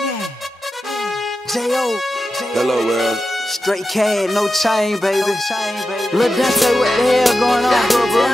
J.O. Hello, world. Straight cash, no chain, baby. No chain, baby. Lil Dunte, what the hell going on, bro, bro?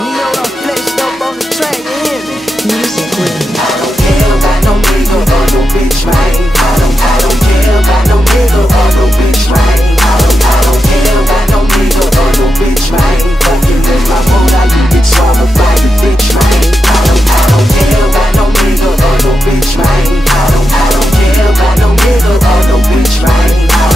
Neo done flexed up on the track, you hear me? Music with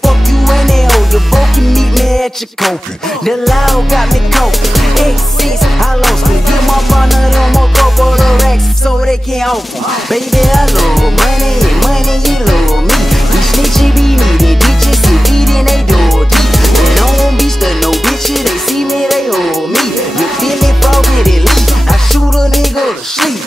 Fuck you and hoe, you both can meet me at your coping. The loud got me coping. X6, I lost me. Get my partner them more couple of racks so they can't open. Baby, I love money, money, you love me. These snitches be needed, bitches see feet in they door deep. And I won't be stuck, no bitches, they see me, they hold me. You feel me, bro, get it leave. I shoot a nigga to sleep.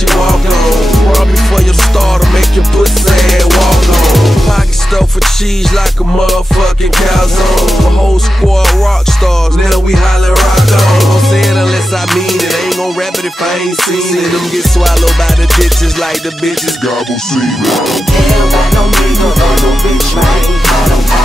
She walk on. Rob me for your starter, make your pussy head walk on. Pocket stuff for cheese like a motherfucking calzone. My whole squad rock stars, now we holler rock on. Ain't gon' say it unless I mean it. Ain't gon' rap it if I ain't seen it. Them get swallowed by the ditches like the bitches gobble semen. care about no nigga no bitch, man. I don't,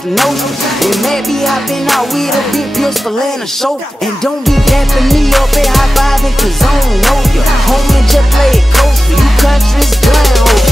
niggas nosy. They mad be hopping out with a big pistol and a and. And don't be dapping me up and high fiving, cause I don't know ya. Homie, just play it cold for you country's blind hoes.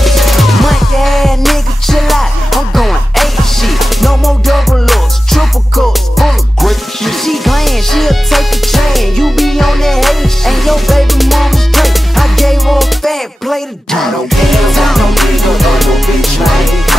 Monkey ass nigga, chill out. I'm going eight shit. No more double looks, triple cuts, full of great shit. She playing, she'll take a train. You be on that hate shit. And your baby mama's straight. I gave her a fat plate of dough. I don't care about no nigga or no bitch, man.